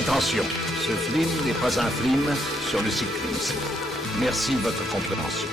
Attention, ce film n'est pas un film sur le cyclisme. Merci de votre compréhension.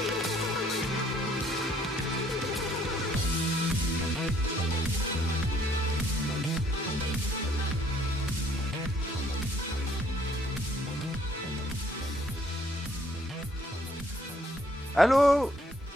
Allô?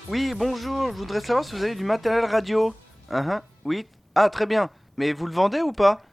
Oui, bonjour, je voudrais savoir si vous avez du matériel radio. Hein, oui. Ah, très bien. Mais vous le vendez ou pas?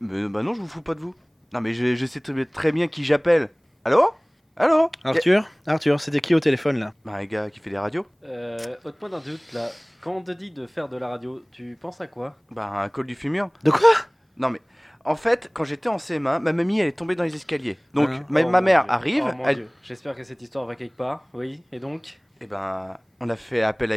Bah non, je vous fous pas de vous. Non, mais je, je sais très- bien qui j'appelle. Allô? Allô? Arthur? Arthur, c'était qui au téléphone là? Bah, un gars qui fait des radios. Euh, ôte-moi d'un doute là. Quand on te dit de faire de la radio, tu penses à quoi? Bah, un col du fumure. De quoi? Non, mais en fait, quand j'étais en CM1, ma mamie, elle est tombée dans les escaliers. Donc, Hein ma, Oh ma mère Dieu. arrive, Oh mon elle, Dieu. J'espère que cette histoire va quelque part. Oui, et donc? Et ben, on a fait appel à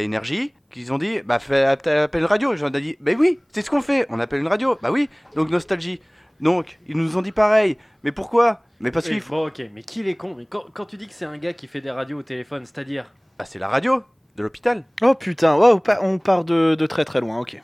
Énergie, qu'ils ont dit, bah fais app- appel une radio. J'en ai dit, bah oui, c'est ce qu'on fait, on appelle une radio. Bah oui, donc Nostalgie. Donc, ils nous ont dit pareil. Mais pourquoi? Mais parce qu'il faut... Bon, ok, mais qui est con? Mais quand, quand tu dis que c'est un gars qui fait des radios au téléphone, c'est-à-dire Bah c'est la radio, de l'hôpital. Oh putain, wow, on part de, de très très loin, ok.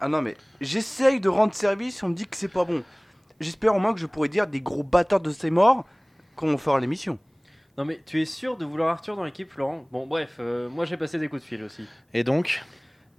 Ah non, mais j'essaye de rendre service, on me dit que c'est pas bon. J'espère au moins que je pourrais dire des gros bâtards de ces morts quand on fera l'émission. Non, mais tu es sûr de vouloir Arthur dans l'équipe, Florent? Bon, bref, euh, moi j'ai passé des coups de fil aussi. Et donc?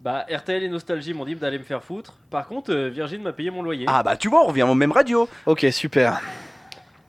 Bah, RTL et Nostalgie m'ont dit d'aller me faire foutre. Par contre, euh, Virgin m'a payé mon loyer. Ah bah tu vois, on revient au même radio. Ok, super.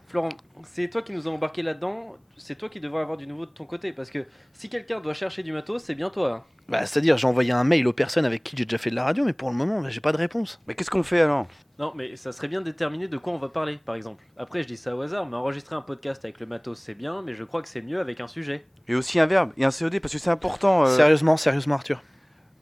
Florent, c'est toi qui nous as embarqué là-dedans. C'est toi qui devrais avoir du nouveau de ton côté. Parce que si quelqu'un doit chercher du matos, c'est bien toi. hein. Bah, c'est-à-dire, j'ai envoyé un mail aux personnes avec qui j'ai déjà fait de la radio, mais pour le moment, j'ai pas de réponse. Mais qu'est-ce qu'on fait alors? Non, mais ça serait bien de déterminer de quoi on va parler, par exemple. Après, je dis ça au hasard, mais enregistrer un podcast avec le matos, c'est bien, mais je crois que c'est mieux avec un sujet. Et aussi un verbe et un COD parce que c'est important. euh. Sérieusement, sérieusement, Arthur.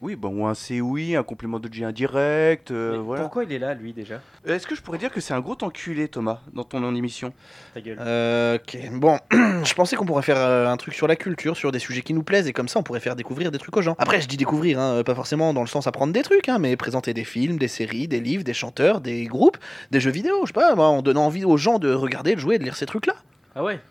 Oui, bon, ou un COI, un complément d'objet indirect, euh, Mais voilà. Pourquoi il est là, lui, déjà? Est-ce que je pourrais dire que c'est un gros enculé, Thomas, dans ton émission? Ta gueule. Euh, ok, bon, je pensais qu'on pourrait faire euh, un truc sur la culture, sur des sujets qui nous plaisent, et comme ça on pourrait faire découvrir des trucs aux gens. Après, je dis découvrir, hein, pas forcément dans le sens apprendre des trucs, hein, mais présenter des films, des séries, des livres, des chanteurs, des groupes, des jeux vidéo, je sais pas, moi, en donnant envie aux gens de regarder, de jouer, et de lire ces trucs-là. Ah ouais?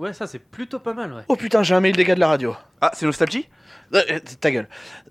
Ouais, ça, c'est plutôt pas mal, ouais. Oh putain, j'ai un mail des gars de la radio. Ah, c'est Nostalgie? Euh, euh, ta gueule.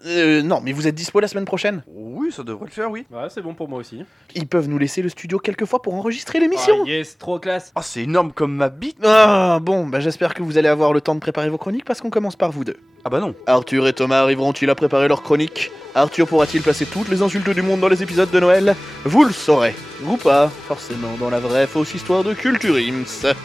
Euh, non, mais vous êtes dispo la semaine prochaine? Oui, ça devrait le faire, oui. Ouais, c'est bon pour moi aussi. Ils peuvent nous laisser le studio quelques fois pour enregistrer l'émission. Ah, yes, trop classe. Oh, c'est énorme comme ma bite Ah, bon, bah j'espère que vous allez avoir le temps de préparer vos chroniques parce qu'on commence par vous deux. Ah bah non. Arthur et Thomas arriveront-ils à préparer leurs chroniques? Arthur pourra-t-il placer toutes les insultes du monde dans les épisodes de Noël? Vous le saurez. Ou pas, forcément, dans la vraie fausse histoire de Culture Ims.